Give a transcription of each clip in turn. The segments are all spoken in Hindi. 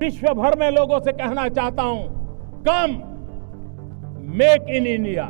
विश्व भर में लोगों से कहना चाहता हूँ कम मेक इन इंडिया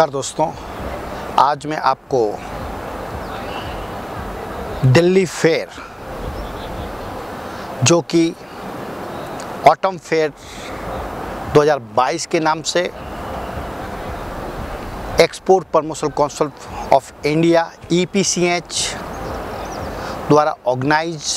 नमस्कार दोस्तों, आज मैं आपको दिल्ली फेयर, जो कि ऑटम फेयर 2022 के नाम से export promotion council of India EPCH द्वारा ऑर्गेनाइज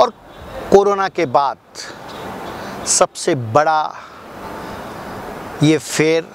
और कोरोना के बाद सबसे बड़ा ये fair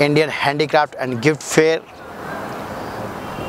Indian handicraft and gift fair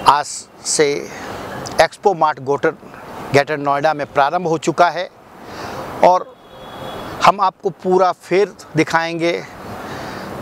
आज से एक्सपो मार्ट गोटर गेटर नोएडा में प्रारंभ हो चुका है और हम आपको पूरा फेयर दिखाएँगे,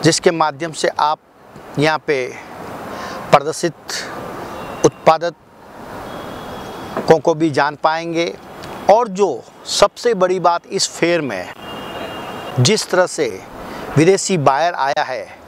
जिसके माध्यम से आप यहाँ पे प्रदर्शित उत्पादकों को भी जान पाएँगे। और जो सबसे बड़ी बात इस फेयर में, जिस तरह से विदेशी बायर आया है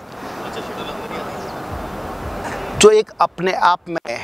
जो एक अपने आप में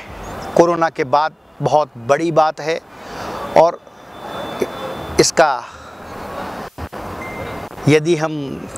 कोरोना के बाद बहुत बड़ी बात है और इसका यदि हम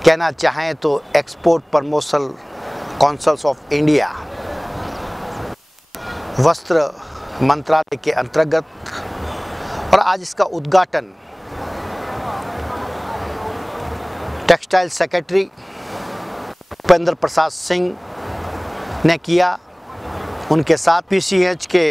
कहना चाहें तो export promotion councils of India वस्त्र मंत्रालय के अंतर्गत और आज इसका उद्घाटन टेक्सटाइल सेक्रेटरी उपेंद्र प्रसाद सिंह ने किया। उनके साथ पीसीएच के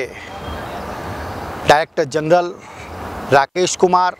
डायरेक्टर जनरल राकेश कुमार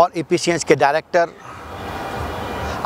और ईपीसीएच के डायरेक्टर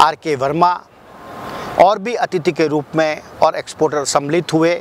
आर के वर्मा और भी अतिथि के रूप में और एक्सपोर्टर सम्मिलित हुए।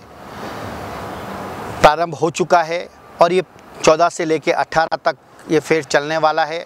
प्रारंभ हो चुका है और ये 14 से लेकर 18 तक ये फेयर चलने वाला है।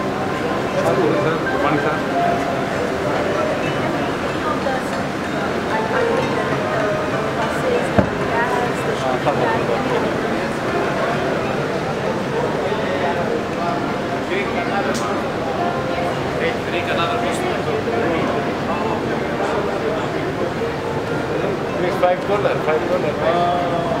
five dollar, five dollar. Oh.